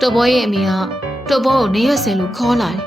တော်ဘောရဲ့အမေကတော်ဘောကိုနေရွက်စင်လို့ခေါ်လာတယ်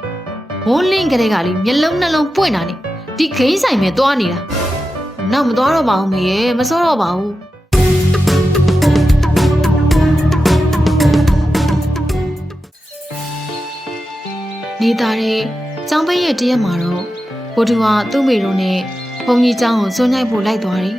ဝန်းလင်းကလေးကလေးမျက်လုံးနှလုံးပွင့်တာနေဒီခိန်းဆိုင်ပဲသွားနေတာနောက်မသွားတော့ပါဘူးမေရဲ့မစောတော့ပါဘူးနေသားတဲ့ចောင်းပိတ်ရဲ့တရက်မှာတော့ဘိုဒူဟာသူ့မိတို့နဲ့ဘုံကြီးចောင်းကိုစွန့်ညိုက်ဖို့လိုက်သွားတယ်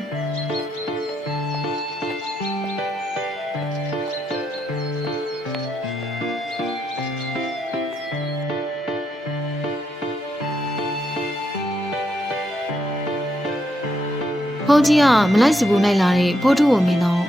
ဘုံကြီးကမလိုက်စဘူးလိုက်လာတဲ့ဘိုဒူကိုမြင်တော့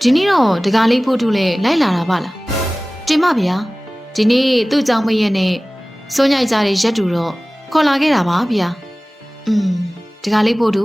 ဒီနေ့တော့ဒကာလေးဘိုဒူလည်းလိုက်လာတာပါလားတင်မဗျာဒီနေ့သူ့ကြောင့်မရက်နဲ့စိုးညိုက်ကြတဲ့ရက်တူတော့ခေါ်လာခဲ့တာပါဗျာ။อืมဒီကလေးပို့တူ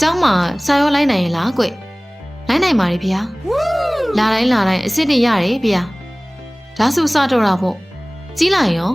ကျောင်းမှာစာရောလိုက်နိုင်ရင်လားကွ။လိုက်နိုင်ပါလေဗျာ။လာတိုင်းလာတိုင်းအစ်စ်တွေရတယ်ဗျာ။ဒါဆိုစတော့တာပေါ့။ကြီးလိုက်ရော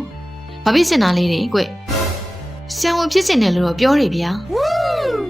ဘာဖြစ်စင်တာလေးတွေကွ။ဆံဝင်ဖြစ်စင်တယ်လို့တော့ပြောတယ်ဗျာ။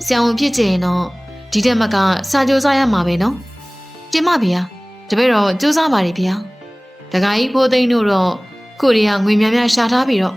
ဆံဝင်ဖြစ်ချင်ရင်တော့ဒီတက်မကစာကြိုးစားရမှာပဲနော်။တင်မဗျာ။တပည့်တော်စူးစမ်းပါလေဗျာ။ တခါကြီးဖိုးသိန်းတို့တော့ကိုရီးယားငွေများများရှာထားပြီးတော့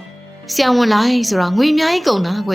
ဆရာဝန်လိုက်ဆိုတာငွေအများကြီးကုန်တာကွ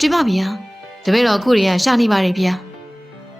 ကြည့်ပါဗျာတပည့်တော်ကိုရီးယားရှာနေပါတယ်ဗျာ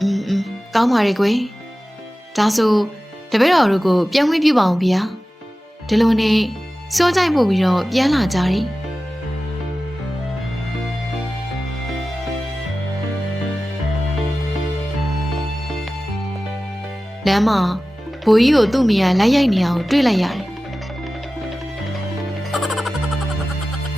อืมอืมကောင်းပါရဲ့ကွဒါဆိုတပည့်တော်တို့ကိုပြန်ဝင်ပြပါအောင်ဗျာဒီလိုနဲ့စောကြိုက်ပို့ပြီးတော့ပြန်လာကြတယ် လမ်းမှာဘိုးကြီးကိုသူ့မိယာလိုက်ရိုက်နေအောင်တွေ့လိုက်ရတယ်။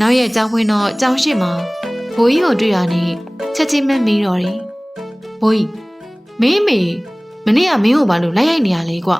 နောက်ရဲ့အကြောင်းဖွင့်တော့အကြောင်းရှိမှာဘိုးကြီးကိုတွေ့တာနဲ့ချက်ချင်းမဲ့မီးတော်တယ်။ဘိုးကြီးမင်းမေမနေ့ကမင်းကိုဘာလို့လိုက်ရိုက်နေရလဲကွ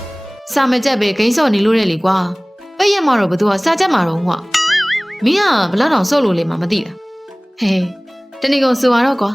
။စာမကြက်ပဲဂိမ်းစော့နေလို့တဲ့လေကွာ။ပည့်ရက်မှာတော့ဘသူကစာကြက်မှာတော့ကွာ။မင်းကဘလောက်တောင်စော့လို့လေမှမသိတာ။ဟဲတနေ့ကုန်ဆိုရတော့ကွာ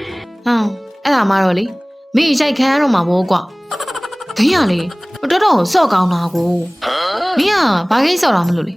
။ဟမ် အဲ့ဒါမှတော့လေမင်းရိုက်ခံရတော့မှာပေါ့ကွာဒင်းရလေတော်တော်ဆော့ကောင်းတာကိုမင်းကဘာကိစ္စဆော့တာမလို့လေ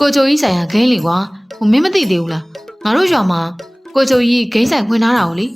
ကိုချိုကြီးဆိုင်ရာဂိမ်းလေကွာဟိုမင်းမသိသေးဘူးလားငါတို့ရွာမှာကိုချိုကြီးဂိမ်းဆိုင်ဖွင့်ထားတာကိုလေ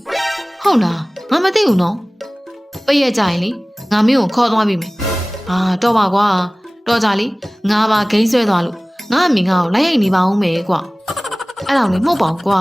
ဟုတ်လားငါမသိဘူးနော်ပည့်ရကြရင်လေငါမင်းကိုခေါ်သွားပြီမယ်အာတော့ပါကွာတော့ကြလေငါပါဂိမ်းဆွဲသွားလို့ငါအမင်ငါ့ကိုလိုက်ရိုက်နေပါဦးမယ်ကွာအဲ့ဒါလေမှုတ်ပါကွာ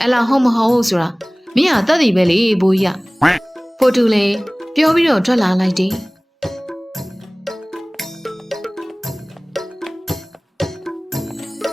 အဲ့လားဟုတ်မဟုတ်ဆိုတာ မင်းကတတ်တည်ပဲလေဘိုးကြီးကဖိုတူလည်းပြောပြီးတော့ထွက်လာလိုက်တယ်။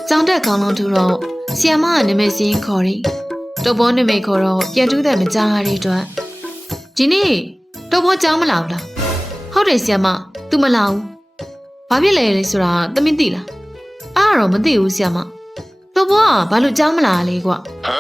ကြောင်တက်ခေါင်းလုံးထူတော့ဆီယမကနာမည်စင်းခေါ်တယ်။တော့ဘောနာမည်ခေါ်တော့ပြန်တူးတဲ့မကြားရတဲ့အတွက်ဒီနေ့တော့ဘောကြောင်းမလာဘူးလား။ဟုတ်တယ်ဆီယမ तू မလာဘူး။ဘာဖြစ်လဲလဲဆိုတာသမီးသိလား။အားတော့မသိဘူးဆီယမ။ တော့ဘောကဘာလို့ကြောင်းမလာလဲကွ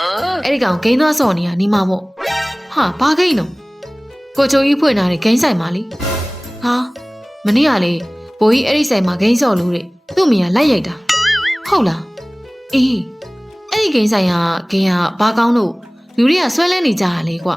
။အဲ့ဒီကောင်ဂိမ်းသွားစော်နေတာနီးမှာပေါ့။ဟာဘာဂိမ်းတော့ကိုချိုကြီးဖွင့်ထားတဲ့ဂိမ်းဆိုင်မှာလीဟာမနေ့ကလေဘိုးကြီးအဲ့ဒီဆိုင်မှာဂိမ်းစော်လို့တဲ့သူ့မိကလိုက်ရိုက်တာဟုတ်လားအေးအဲ့ဒီဂိမ်းဆိုင်ကဂိမ်းကဘာကောင်းလို့လူတွေကဆွဲလန်းနေကြရလေကွာ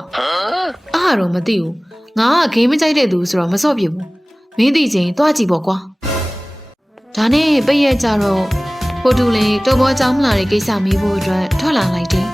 အားတော့မသိဘူးငါကဂိမ်းမကြိုက်တဲ့သူဆိုတော့မစော့ပြဘူးမင်းသိချင်းတွားကြည့်ပေါ့ကွာဒါနဲ့ပိတ်ရက်ကြတော့ ဖိုတူလင်တော်ဘောကြောင်းမလာတဲ့ကိစ္စမေးဖို့အတွက်ထွက်လာလိုက်တယ်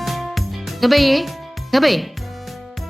ငပိတ်ရေငပိတ်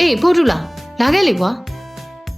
အေးဖိုတူလားလာခဲ့လေကွာ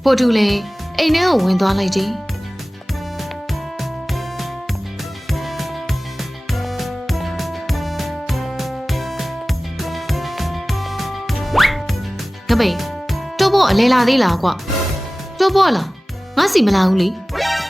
ဖိုတူလည်းအိမ်ထဲကိုဝင်သွားလိုက်တယ်ငပိတ်တိုးဖို့အလဲလာသေးလားကွာတိုးဖို့လားငါစီမလာဘူးလေ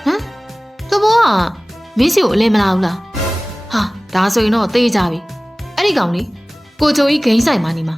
ဟမ်တိုးဖို့ကမင်းစီကိုအလဲမလာဘူးလားဟာ ဒါဆိုရင်တော့တေးကြပြီအဲ့ဒီကောင်လေကိုချိုကြီးဂိမ်းဆိုင်မှာနေမှာ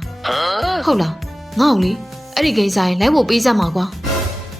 ဟုတ်လားငါ့ကိုလေအဲ့ဒီကိစ္စရင်လိုက်ဖို့ပေးစမ်းပါကွာ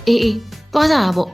အေးအေးသွားကြတာပေါ့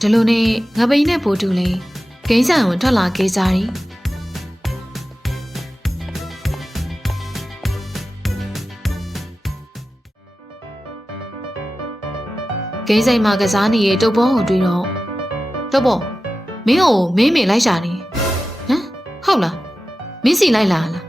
ဒီလိုနဲ့ငပိန်နဲ့ဖိုးတူလေးဂိမ်းဆိုင်ဝင်ထွက်လာခဲ့ကြတယ်ဂိမ်းဆိုင်မှာကစားနေတဲ့တုပ်ဘောကိုတွေ့တော့တုပ်ဘောမင်းကိုမင်းမင်းလိုက်ရှာနေ ဟမ်ဟုတ်လားမင်းစီလိုက်လာလား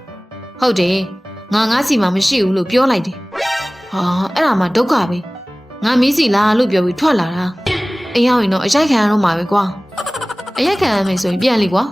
ဟုတ်တယ်ငါငါစီမှာမရှိဘူးလို့ပြောလိုက်တယ်ဟာအဲ့ဒါမှဒုက္ခပဲငါမီးစီလာလို့ပြောပြီးထွက်လာတာအိမ်ရောက်ရင်တော့အရိုက်ခံရတော့မှာပဲကွာအရိုက်ခံရမယ်ဆိုရင်ပြန်လေကွာ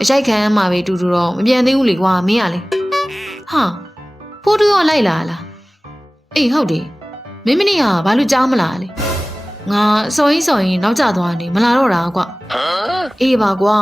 အရိုက်ခံရမှာပဲတူတူတော့မပြန်သေးဘူးလေကွာမင်းကလေဟာဖိုးတူရောလိုက်လာလားအေးဟုတ်တယ်မင်းမနေ့ကဘာလို့ကြားမလားလေငါစော်ရင်စော်ရင်နောက်ကျသွားနေမလာတော့တာကွာအေးပါကွာ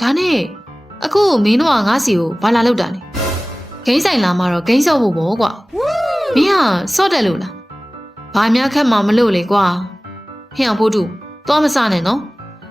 ဒါနဲ့အခုမင်းတို့ကငါစီကိုဘာလာလောက်တာလဲဂိမ်းဆိုင်လာမှတော့ဂိမ်းဆော့ဖို့ပေါ့ကွာမင်းကစော့တယ်လို့လားဘာများခက်မှမလို့လေကွာဖျောင်ဖို့တူသွားမစနဲ့နော်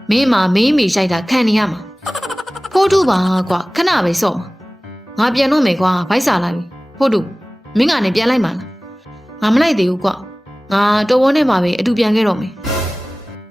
မင်းမမင်းမီရှိုက်တာခံနေရမှာဖို့တူပါကွာခဏပဲစော့မှာငါပြန်တော့မယ်ကွာဗိုက်စာလာပြီဖို့တူမင်းကနေပြန်လိုက်မှာလားငါမလိုက်သေးဘူးကွာငါတော်ဝန်းနဲ့ပါပဲအတူပြန်ခဲ့တော့မယ်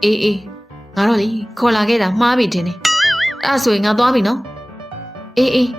အေးအေးငါတော့လေခေါ်လာခဲ့တာမှားပြီထင်တယ် အဲ့ဒါဆိုရင်ငါသွားပြီနော်အေးအေး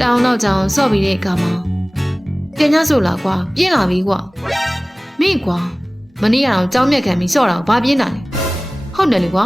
တောင်းတော့ကြောင်ဆော့ပြီးတဲ့အခါမှာပြန်ကြဆိုလာကွာပြင်းလာပြီကွာမိကွာမနေ့ကတော့ကြောင်းမြက်ခံပြီးဆော့တာကိုဘာပြင်းတာလဲဟုတ်တယ်လေကွာ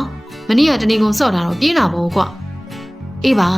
မနေ့ကတနေကုန်ဆော့တာတော့ပြင်းတာပေါ့ကွာအေးပါ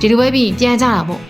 ဒီလိုပဲပြီးရင်ပြန်ကြတာပေါ့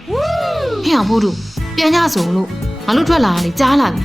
ဟဲ့အောင်ဖို့တို့ပြန်ကြဆိုလို့ ငါတို့ထွက်လာတာလေကြားလာပြီ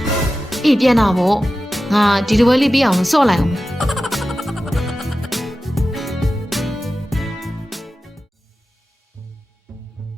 အေးပြန်တာပေါ့ငါဒီလိုပဲလေးပြီးအောင်လို့စော့လိုက်အောင်မယ်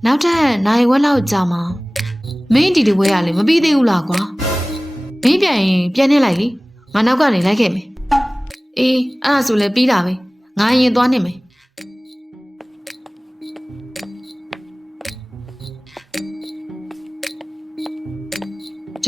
နောက်ထပ်နိုင်ဝက်လောက်ကြာမှာမင်းဒီလိုပဲရလေမပြီးသေးဘူးလားကွာမင်းပြန်ရင်ပြန်နေလိုက်လေငါနောက်ကနေလိုက်ခဲ့မယ်အေးအဲ့ဒါဆိုလည်းပြီးတာပဲငါရင်သွားနေမယ်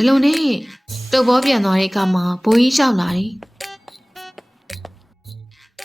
ဒီလိုနဲ့တုပ်ဘောပြန်သွားတဲ့အခါမှာဘိုးကြီးရှောက်လာတယ်။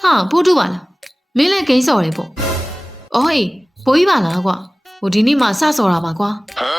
ဟာဖိုးတူပါလား။မင်းလည်းဂိမ်းစော်တယ်ပေါ့။အော်ဟေးဘိုးကြီးပါလားကွာ။ဟိုဒီနေ့မှစစော်တာပါကွာ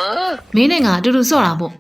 ။မင်းနဲ့ငါအတူတူစော်တာပေါ့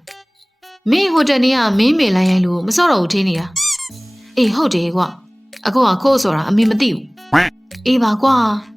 ။မင်းဟိုတယ်နေ့ကမင်းမေလိုက်ရိုင်းလို့မစော်တော့ဘူးထင်းနေတာ။အေးဟုတ်တယ်ကွာ။အခုကခိုးစော်တာအမေမသိဘူး။အေးပါကွာ။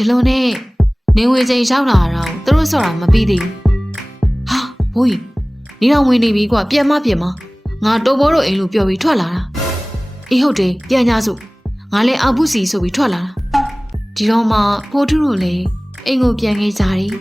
ဒီလိုနဲ့နေဝင်ချိန်ရောက်လာတော့သူတို့ဆော့တာမပြီးသေးဘူးဟာဘိုးကြီးနေတော့ဝင်နေပြီကွာပြန်မပြန်မငါတိုးဘောတို့အိမ်လို့ပြောပြီးထွက်လာတာအေးဟုတ်တယ်ပြန်ကြစို့ငါလည်းအောက်ဘူးစီဆိုပြီးထွက်လာတာဒီတော့မှဖိုးထုတို့လည်းအိမ်ကိုပြန်ခဲ့ကြတယ်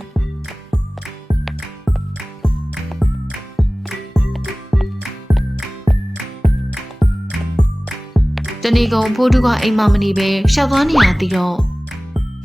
တဏီကုံဖိုးထုကအိမ်မမနေပဲရှောက်သွားနေရသည်တော့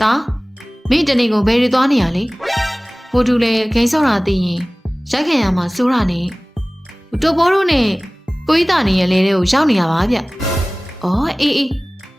တာမင်းတနေ့ကိုဘယ်ရီသွားနေရလဲဖိုးတူလည်းဂိမ်းဆော့တာသိရင်ရိုက်ခံရမှာစိုးရနေတိုဘောတို့နဲ့ကိုကြီးတာနေရလဲတဲ့ကိုရောက်နေရပါဗျ။အော်အေးအေး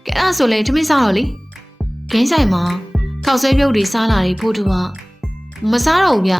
ကဲအဲ့ဒါဆိုလေထမင်းစားတော့လေဂိမ်းဆိုင်မှာခောက်ဆွဲပြုတ်တွေစားလာတယ်ဖိုးတူကမစားတော့ဘူးဗျ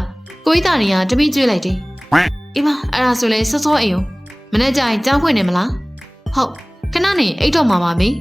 ကိုကြီးတာနေကတမိကျွေးလိုက်တယ်အေးပါအဲ့ဒါဆိုလေစောစောအိမ်အောင်မနေ့ကျရင်ကြောင်းဖွင့်နေမလားဟုတ်ခဏနေအိတ်တော့မှာပါမေး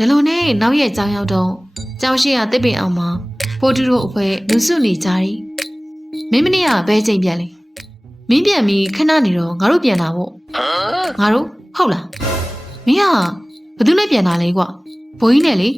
ဒီလိုနဲ့နောက်ရက်ကြောင်ရောက်တော့ကြောင်ရှိရတစ်ပင်အောင်မှာဖိုးတူတို့အဖွဲလူစုနေကြတယ်မင်းမနေ့ကဘဲချိန်ပြန်လေမင်းပြန်ပြီးခဏနေတော့ငါတို့ပြန်လာဖို့ငါတို့ဟုတ်လားမင်းကဘယ်သူနဲ့ပြန်လာလဲကွဘိုးကြီးနဲ့လေ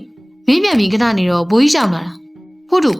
မင်းပြန်ပြီးခဏနေတော့ဘိုးကြီးရှောင်းလာတာဖိုးတူ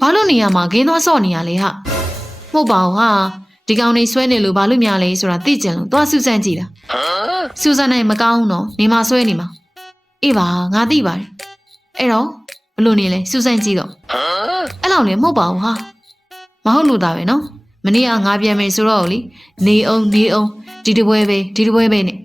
ဘာလို့နေရမှာဂင်းသွားဆော့နေရလဲဟာမဟုတ်ပါဘူးဟာဒီကောင်နေဆွဲနေလို့ဘာလို့များလဲဆိုတာသိကြလို့သွားစူးစမ်းကြည့်တာစူးစမ်းနိုင်မကောင်းဘူးနော်နေမှာဆွဲနေမှာ အေးပါငါသိပါတယ်အဲ့တော့ဘလို့နေလဲစူးစမ်းကြည့်တော့အဲ့လောက်လည်းမဟုတ်ပါဘူးဟာမဟုတ်လို့ဒါပဲနော်မနေ့ကငါပြန်မယ်ဆိုတော့လေနေအောင်နေအောင်ဒီတပွဲပဲဒီတပွဲပဲနဲ့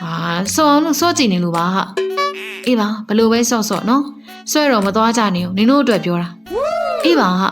ဟာစောအောင်လို့စောကြည့်နေလို့ပါဟာအေးပါဘလို့ပဲစော့စော့နော်ဆွဲတော့မသွားကြနေဘူးနင်တို့အတွက်ပြောတာအေးပါဟာ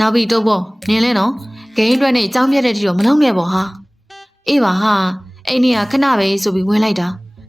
နောက်ပြီးတော့ပေါ့နင်လဲနော်ဂိမ်းအတွက်နဲ့အကြောင်းပြတဲ့တီတော့မလုံးနဲ့ပေါ့ဟာအေးပါဟာအဲ့နေ့ကခဏပဲဆိုပြီးဝင်လိုက်တာ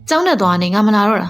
ကျောင်းနဲ့သွားနေငါမလာတော့တာ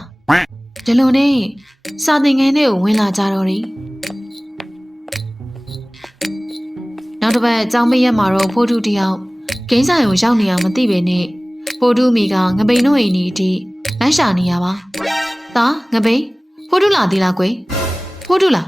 ဒီလိုနဲ့စာသင်ခန်းထဲကိုဝင်လာကြတော့တယ်နောက်တစ်ပတ်ကျောင်းမရက်မှာတော့ဖိုးထုတယောက်ဂိမ်းဆိုင်ကိုရောက်နေအောင်မသိပေနဲ့ဖိုးထုမိကငပိန်တို့အိမ်ဒီအထိလိုက်ရှာနေရပါသာငပိန်ဖိုးထုလာသေးလားကွယ်ဖိုးထုလား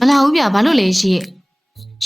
မလာဘူးဗျဘာလို့လဲရှိရဲ့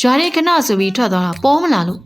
ရွာတဲ့ခဏဆိုပြီးထွက်သွားတာပေါ်မလာလို့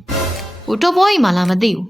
ဟိုတော့ပေါ်အိမ်မှာလားမသိဘူး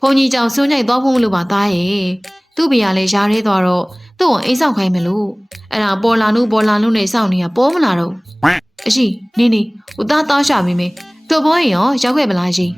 ဘုံကြီးကြောင်စိုးညိုက်သွားဖို့မလို့ပါသားရဲ့ သူ့ဘေကလည်းရားရဲသွားတော့သူ့ကိုအိမ်ဆောင်ခိုင်းမလို့အဲ့ဒါပေါ်လာနုပေါ်လာနုနဲ့စောင့်နေတာပေါ်မလာတော့ဘူးအရှိနေနေဟိုသားသားရှာမိမေတော့ပေါ်ရင်ရောရောက်ခဲ့မလားရှင်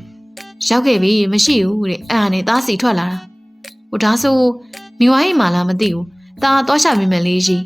ရောက်ခဲ့ပြီမရှိဘူးတဲ့အဲ့ဒါနဲ့သားစီထွက်လာတာဟိုဒါဆိုမိဝိုင်းမှလားမသိဘူးသားသွားရှာမိမယ်လေးရှိ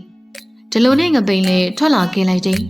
ဒီလိုနဲ့ငပိန်လေးထွက်လာခဲ့လိုက်တယ်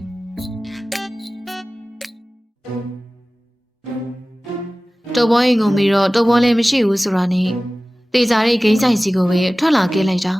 တုပ်ဘောအိမ်ကိုမီတော့တုပ်ဘောလည်းမရှိဘူးဆိုတာနဲ့ တေချာရိတ်ဂိမ်းဆိုင်စီကိုပဲထွက်လာခဲ့လိုက်တာ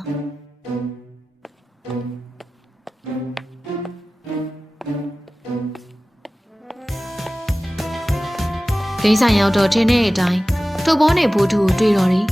ဂိမ်းဆိုင်ရောက်တော့ထင်းတဲ့အတိုင်းတုပ်ဘောနဲ့ဘူတူကိုတွေ့တော့တယ်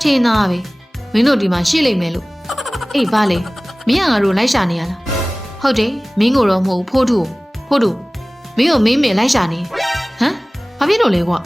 ထင်းသားပဲမင်းတို့ဒီမှာရှိလိမ့်မယ်လို့အေးဘာလဲမင်းကငါတို့လိုက်ရှာနေရလားဟုတ်တယ်မင်းကိုတော့မဟုတ်ဘူးဖိုးတူကိုဖိုးတူမင်းကိုမင်းမင်းလိုက်ရှာနေဟမ်ဘာဖြစ်လို့လဲကွာ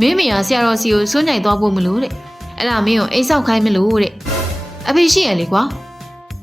မင်းမေကဆရာတော်စီကိုစွန့်ညိုင်သွားဖို့မလို့တဲ့ အဲ့ဒါမင်းကိုအိမ်ဆောက်ခိုင်းမလို့တဲ့အဖေရှိရလေကွာ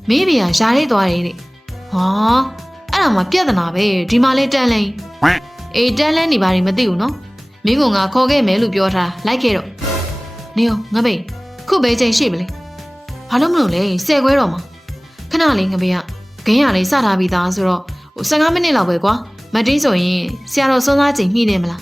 မင်းမေကယားရဲသွားတယ်တဲ့ဟာအဲ့ဒါမှပြဿနာပဲဒီမှာလေးတန်းလိန်အေးတန်းလဲနေပါရင်မသိဘူးနော်မင်းကငါခေါ်ခဲ့မယ်လို့ပြောထားလိုက်ခဲ့တော့နေအောင်ငါပိခုပဲချိန်ရှိမလဲဘာလို့မလို့လဲဆယ်ခွဲတော့မှာခဏလေးငပိကဂင်းရလေးစထားပြီးသားဆိုတော့ဟို15မိနစ်လောက်ပဲကွာမတင်းဆိုရင်ဆရာတော်စွန်းစားချိန်မိနေမလား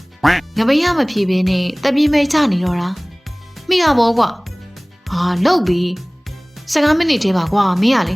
ငပိရမဖြေဘဲနဲ့တပြေးမိတ်ချနေတော့တာ မိရဘောကွာဟာလုတ်ပြီ15မိနစ်သေးပါကွာမင်းရလေ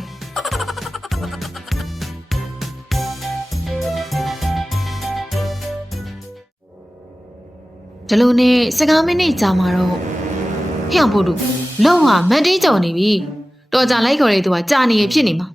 ဒီလိုနဲ့15မိနစ်ကြာမှာတော့ဖျောင်ဖို့တူလုံဟာမတ်တင်းကြော်နေပြီတော်ကြလိုက်ခေါ်တဲ့သူကကြာနေရဖြစ်နေမှာ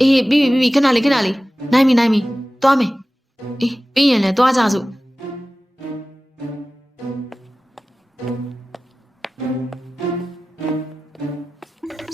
အေးပြီးပြီပြီးပြီခဏလေးခဏလေးနိုင်ပြီနိုင်ပြီသွားမယ်အေးပြီးရင်လည်းသွားကြစို့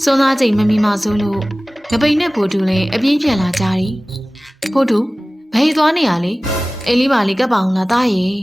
စွန်းသားချိန်မမီမဆိုးလို့ငပိန်နဲ့ဖိုတူလည်းအပြင်းပြန်လာကြတယ်။ဖိုတူဘယ်သွားနေရလဲ။အိမ်လေးပါလေးကပ်ပါအောင်လားတားရဲ့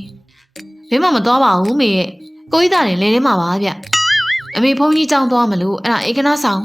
။ဘယ်မှမသွားပါဘူးမေရဲ့။ကိုကြီးသားနဲ့လဲထဲမှာပါဗျ။အမေဖုန်းကြီးကြောင်းသွားမလို့အဲ့ဒါဧကနာဆောင်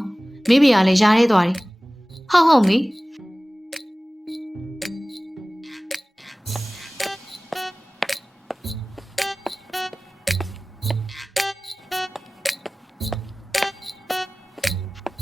မိဖေကလည်းရားရဲသွားတယ်။ဟုတ်ဟုတ်မေ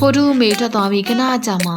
ဖိုတူမေထွက်သွားပြီးခဏကြာမှ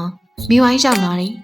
မိဝိုင်းရောက်လာတယ်။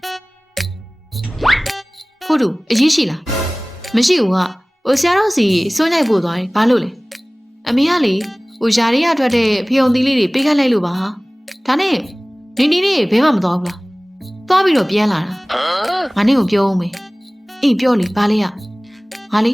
ဖိုတူအရေးရှိလား။မရှိဘူးကဟိုဆရာတော်စီစွန့်ညိုက်ပို့သွားတယ်ဘာလို့လဲ။အမေကလေဟိုယာရီရထွက်တဲ့ဖျုံသီးလေးတွေပေးခတ်လိုက်လို့ပါဟာ။ဒါနဲ့နေနေလေးဘဲမှမသွားဘူးလား။သွားပြီးတော့ပြန်လာတာ။ငါနဲ့ကိုပြောအောင်မေ။အေးပြောလေဘာလေးရ။ငါလေ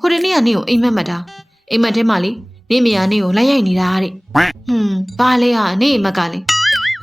ဟိုတနေ့ကနေကိုအိမ်မက်မက်တာ။အိမ်မက်ထဲမှာလေနေမယာနေကိုလိုက်ရိုက်နေတာတဲ့။ဟွန်းဘာလဲကနေအိမ်မက်ကလေ။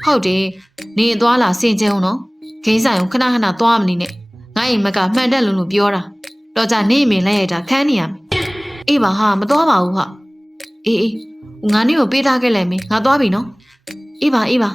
ဟုတ်တယ်နေသွားလာစင်ကြုံနော်ဂိမ်းဆိုင်ကိုခဏခဏသွားမနေနဲ့ငါအိမ်မက်ကမှန်တက်လို့လို့ပြောတာတော့ကြနေမင်းလိုက်ရတာခန်းနေရမယ်အေးပါဟာမသွားပါဘူးဟာအေးအေးငါနေကိုပေးထားခဲ့လိုက်မင်းငါသွားပြီနော်အေးပါအေးပါ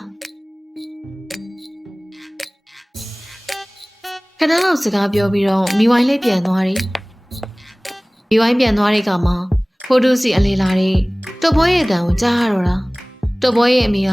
ခဏလောက်စကားပြောပြီးတော့မိဝိုင်းလေးပြန်သွားတယ်မိဝိုင်းပြန်သွားတဲ့အခါမှာဖိုတိုစီအလေလာတဲ့တုတ်ဘောရဲ့အတန်ကိုကြားရတော့တာတုတ်ဘောရဲ့အမေက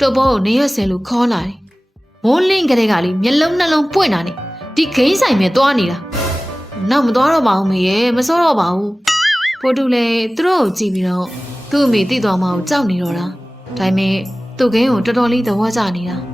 တော့ဘောကိုနေရွက်စင်လို့ခေါ်လာတယ်။မိုးလင်းကလေးကလေမျက်လုံးနှလုံးပွင့်တာနဲ့ဒီဂိမ်းဆိုင်ပဲသွားနေတာ။နောက်မသွားတော့ပါဘူးမေရဲ့မစောတော့ပါဘူး။ဖိုတူလည်းသူတို့ကိုကြည့်ပြီးတော့သူ့အမေတိသွားမှကိုကြောက်နေတော့တာ။ဒါပေမဲ့သူ့ဂိမ်းကိုတော်တော်လေးသဘောကျနေတာ။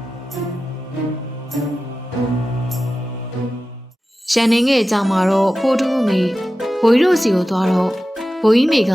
ရှန်နေငယ်အကြောင်းမှာတော့ဖိုတူအမေဘိုးကြီးတို့စီကိုသွားတော့ဘိုးကြီးမေက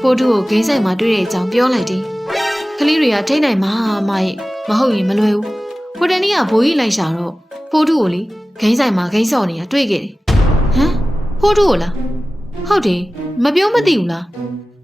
ဖိုတူကိုဂိမ်းဆိုင်မှာတွေ့တဲ့အကြောင်းပြောလိုက်တယ်။ ကလေးတွေကထိတ်နိုင်မှာမရဲ့မဟုတ်ရင်မလွယ်ဘူးဟိုတနေ့ကဘိုးကြီးလိုက်ရှာတော့ဖိုးထုကိုလေဂိမ်းဆိုင်မှာဂိမ်းစော်နေတာတွေ့ခဲ့တယ်ဟမ်ဖိုးထုကိုလားဟုတ်တယ်မပြောမသိဘူးလား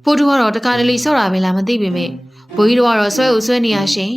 ဖိုးထုကတော့တခါတလေစော့တာပဲလားမသိပေမဲ့ဘိုးကြီးတို့ကတော့ဆွဲဦးဆွဲနေရရှင်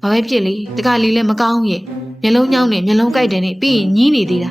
ဘာပဲဖြစ်လေတခါလေလည်းမကောင်းရဲ့မျက်လုံးညောင်းနေမျက်လုံးကြိုက်တယ်နဲ့ပြီးရင်ညင်းနေသေးတာ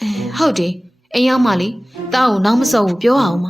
အဲဟုတ်တယ်အိမ်ရောက်မှလေတားကိုနောက်မစော့ဘူးပြောအောင်မ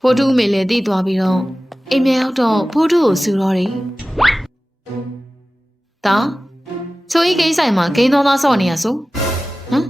ဖိုးတူးမေလည်းတည်သွားပြီးတော့အိမ်ပြန်ရောက်တော့ဖိုးတူးကိုစူတော့တယ်။ဒါချိုကြီးကိန်းဆိုင်မှာဂိမ်းသောသားဆော့နေရဆို။ဟမ်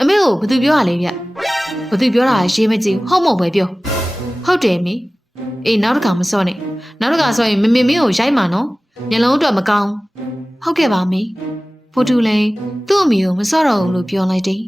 အမေကိုဘသူပြောရလဲဗျ။ဘသူပြောတာရေးမကြည့်ဟုတ်မဟုတ်ပဲပြော။ဟုတ်တယ်မေ။အေးနောက်တစ်ခါမဆော့နဲ့။နောက်တစ်ခါဆော့ရင်မမေမင်းကိုရိုက်မှာနော်။မျက်လုံးအတွက်မကောင်း။ဟုတ်ကဲ့ပါမေ။ဖိုးတူးလည်းသူ့အမေကိုမဆော့တော့ဘူးလို့ပြောလိုက်တယ်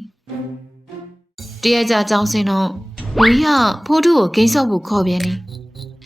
။တရက်ကြာကြောင်းစင်တော့ ဝီကဖိုးတူကိုဂိမ်းဆော့ဖို့ခေါ်ပြန်နေ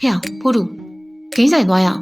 ဟဲ့ဖိုးတူဂိမ်းဆိုင်သွားရအောင်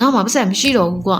နောက်မှပတ်စံမရှိတော့ဘူးကွာ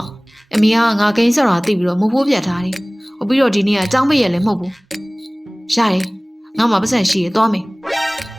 အမေကငါဂိမ်းဆော့တာသိပြီးတော့မဖိုးပြတ်ထားတယ်ဟိုပြီးတော့ဒီနေ့ကအကြောင်းပိတ်ရလည်းမဟုတ်ဘူးရတယ်နောက်မှပတ်စံရှိရသွားမယ်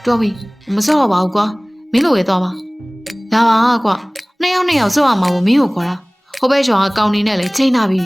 တော်ပြီမဆော့တော့ပါဘူးကွာမင်းလိုပဲသွားပါလာပါကွာနှစ်ယောက်နှစ်ယောက်ဆော့ရမှာကိုမင်းကိုခေါ်တာဟိုဘက်ချောင်ကကောင်းနေနဲ့လေချိန်ထားပြီ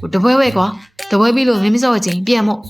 ဟိုတပွဲပဲကွာတပွဲပြီးလို့မင်းမစော့ချင်းပြန်မို့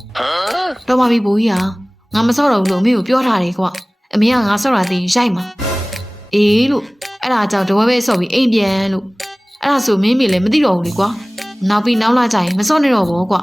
တော်ပါပြီဘိုးကြီးဟာ ငါမစော့တော့ဘူးလို့အမေကိုပြောထားတယ်ကွာအမေကငါစော့တာသိရင်ရိုက်မှာအေးလို့အဲ့ဒါကြောင့်တပွဲပဲစော့ပြီးအိမ်ပြန်လို့အဲ့ဒါဆိုမင်းမေလည်းမသိတော့ဘူးလေကွာနောက်ပြီးနောက်လာကြရင်မစော့နေတော့ဘောကွာ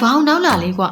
ဘာအောင်နောက်လာလေကွာ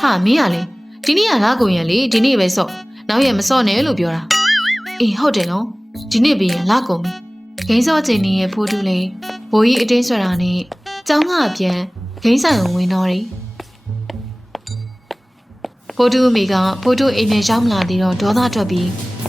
ဟာမင်းကလေဒီနေ့ကငါကုန်ရလေဒီနေ့ပဲစော့နောက်ရက်မစော့နဲ့လို့ပြောတာအေးဟုတ်တယ်နော်ဒီနေ့ပြီးရင်လာကုန်ပြီဂိမ်းစော့ချိန်နေရဲ့ဖိုးတူလေးဘိုးကြီးအတင်းဆွဲတာနဲ့ကျောင်းကအပြန်ဂိမ်းဆိုင်ကိုဝင်တော့တယ် ဖိုးတူအမေကဖိုးတူအိမ်ပြန်ရောက်မလာသေးတော့ဒေါသထွက်ပြီး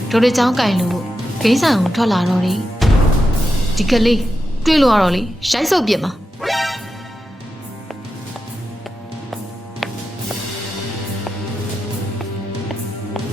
ဒေါ်လေးကျောင်းကင်လို့ဂိမ်းဆိုင်ကိုထွက်လာတော့တယ်ဒီကလေးတွေ့လို့ရတော့လေရိုက်စုပ်ပြစ်မှာ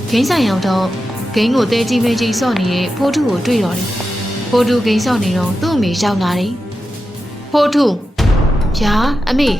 ဂိမ်းဆိုင်ရောက်တော့ဂိမ်းကိုတဲကြီးမဲကြီးစော့နေတဲ့ဖိုးထုကိုတွေ့တော့တယ်ဖိုးထုဂိမ်းစော့နေတော့သူ့အမေရောက်လာတယ်ဖိုးထုဗျာအမေ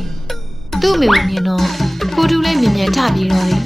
သူ့အမေကိုမြင်တော့ ဖိုးထုလည်းမြင်မြန်ထပြီးတော့တယ်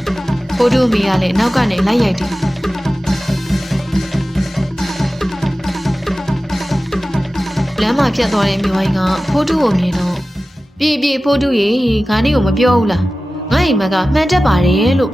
ဖိုးထုအမေကလည်းနောက်ကနေလိုက်ရိုက်တယ်လမ်းမှာဖြတ်သွားတဲ့မြို့ဝိုင်းကဖိုးထုကိုမြင်တော့ပြေပြေဖိုးထုရေငါနေ့ကိုမပြောဘူးလားငါ့အိမ်မက်ကမှန်တတ်ပါတယ်လို့